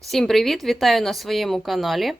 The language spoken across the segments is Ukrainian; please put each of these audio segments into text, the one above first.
Всім привіт! Вітаю на своєму каналі.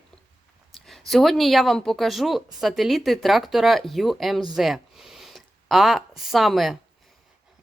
Сьогодні я вам покажу сателіти трактора UMZ. А саме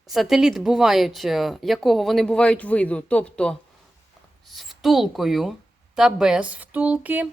сателіт бувають, е, якого вони бувають виду, тобто з втулкою та без втулки,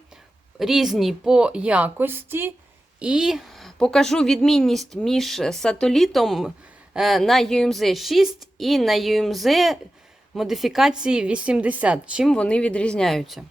різні по якості. І покажу відмінність між сателітом е, на UMZ 6 і на UMZ модифікації 80. Чим вони відрізняються?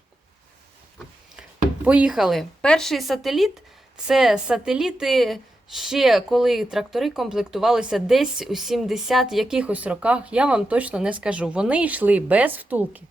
Поїхали. Перший сателіт це сателіти ще коли трактори комплектувалися десь у 70 якихось роках, я вам точно не скажу. Вони йшли без втулки.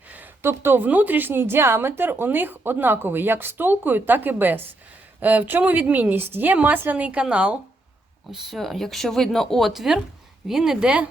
Тобто внутрішній діаметр у них однаковий, як з так і без. Е, В чому відмінність? Є масляний канал. Ось, е, якщо видно отвір, він іде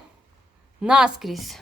наскрізь.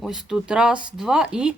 Ось тут раз, два і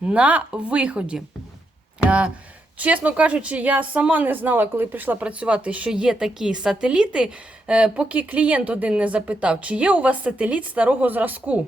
на виході. Чесно кажучи, я сама не знала, коли прийшла працювати, що є такі сателіти, е, поки клієнт один не запитав, чи є у вас сателіт старого зразку.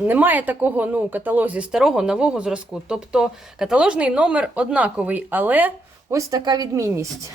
Немає такого ну, у каталозі старого нового зразку. Тобто каталожний номер однаковий, але ось така відмінність.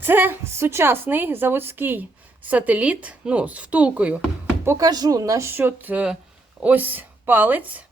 Це сучасний заводський сателіт, ну, з втулкою. Покажу на счет е, ось палець.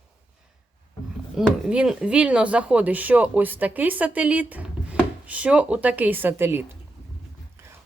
Ну, він вільно заходить, що ось такий сателіт, що у такий сателіт.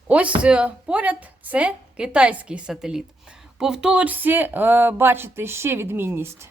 Ось е, поряд це китайський сателіт. По втулочці е, бачите ще відмінність.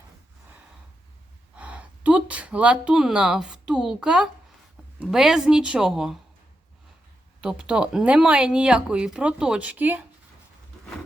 Тут латунна втулка без нічого. Тобто немає ніякої проточки.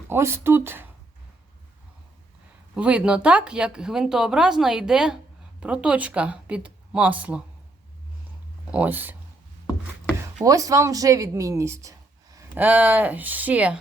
Ось тут видно так, як гвинтообразно йде проточка під масло. Ось. Ось вам вже відмінність. Е, ще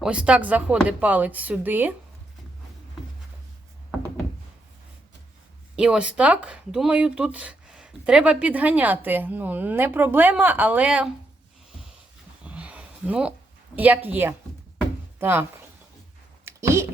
ось так заходить палець сюди. І ось так, думаю, тут треба підганяти. Ну, не проблема, але, ну, як є. Так.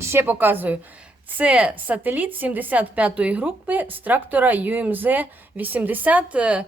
Ще показую. Це сателіт 75-ї групи з трактора UMZ 80, е,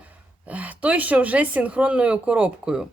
той, що вже з синхронною коробкою.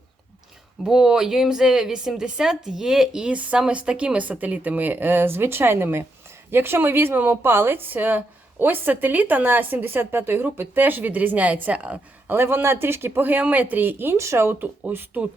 Бо UMZ 80 є і саме з такими сателітами е, звичайними. Якщо ми візьмемо палець, е, ось сателіта на 75-ї групи теж відрізняється, але вона трішки по геометрії інша, от, ось тут.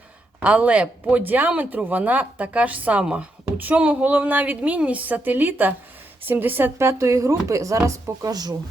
Але по діаметру вона така ж сама. У чому головна відмінність сателіта 75-ї групи? Зараз покажу.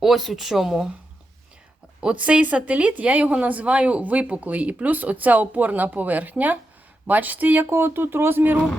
Ось у чому. Оцей сателіт, я його називаю випуклий. І плюс оця опорна поверхня. Бачите, якого тут розміру?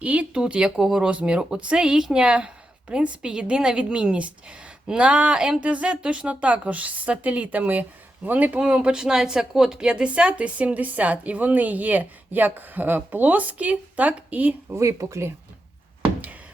І тут якого розміру. Оце їхня, в принципі, єдина відмінність. На МТЗ точно також з сателітами. Вони, по-моєму, починаються код 50 і 70. І вони є як е, плоскі, так і випуклі.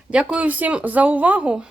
Дякую всім за увагу.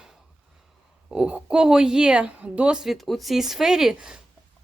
У кого є досвід у цій сфері,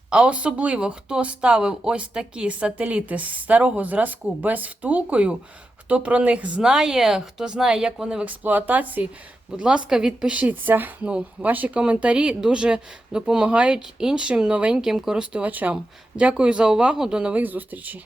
а особливо хто ставив ось такі сателіти з старого зразку без втулкою, хто про них знає, хто знає, як вони в експлуатації, будь ласка, відпишіться. Ну, ваші коментарі дуже допомагають іншим новеньким користувачам. Дякую за увагу, до нових зустрічей.